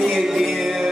me again.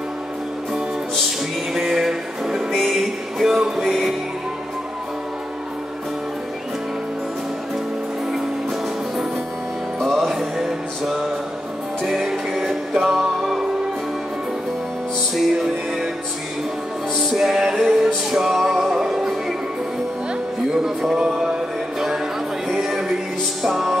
Heavy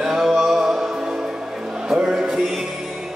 thou art hurricane,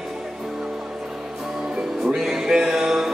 bring down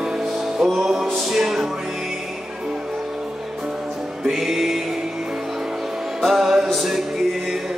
ocean rain, be us again.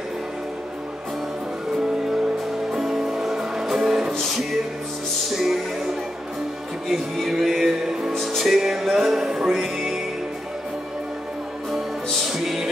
When ships sail, can you hear it? Tenor free. Sweeping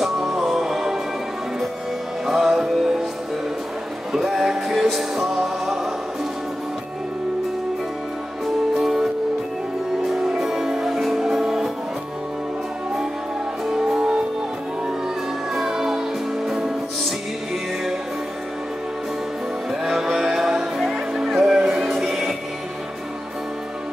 song.